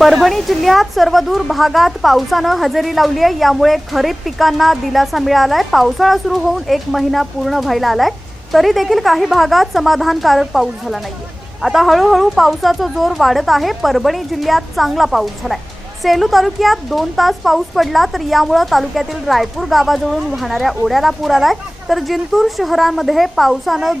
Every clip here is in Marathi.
परभणी जिल्ह्यात सर्वदूर भागात पावसानं हजेरी लावली आहे. यामुळे खरीप पिकांना दिलासा मिळालाय. पावसाळा सुरू होऊन एक महिना पूर्ण व्हायला आलाय. तरी देखील काही भागात समाधानकारक पाऊस झाला नाहीये. आता हळूहळू पावसाचा जोर वाढत आहे. परभणी जिल्ह्यात चांगला पाऊस झालाय. सेलू तालुक्यात दोन तास पाऊस पडला तर यामुळं तालुक्यातील रायपूर गावाजवळून वाहणाऱ्या ओढ्याला पूर आलाय. तर जिंतूर शहरामध्ये पावसानं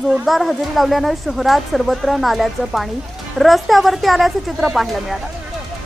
जोरदार हजेरी लावल्यानं शहरात सर्वत्र नाल्याचं पाणी रस्त्यावरती आल्याचं चित्र पाहायला मिळालं.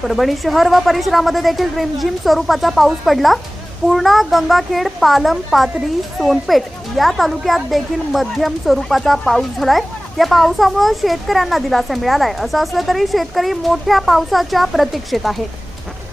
परभणी शहर व परिसरामध्ये देखील रिमझिम स्वरूपाचा पाऊस पडला. पूर्णा गंगाखेड पालम पाथरी सोनपेठ या तालुक्यात देखील मध्यम स्वरूपाचा पाऊस झालाय. या पावसामुळे शेतकऱ्यांना दिलासा मिळालाय. असं असलं तरी शेतकरी मोठ्या पावसाच्या प्रतीक्षेत आहेत.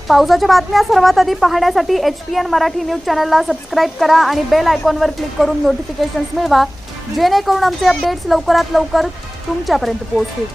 पावसाच्या बातम्या सर्वात आधी पाहण्यासाठी H P N Marathi news चॅनलला सबस्क्राईब करा आणि बेल आयकॉनवर क्लिक करून नोटिफिकेशन्स मिळवा. जेणेकरून आमचे अपडेट्स लवकरात लवकर तुमच्यापर्यंत पोहोचतील.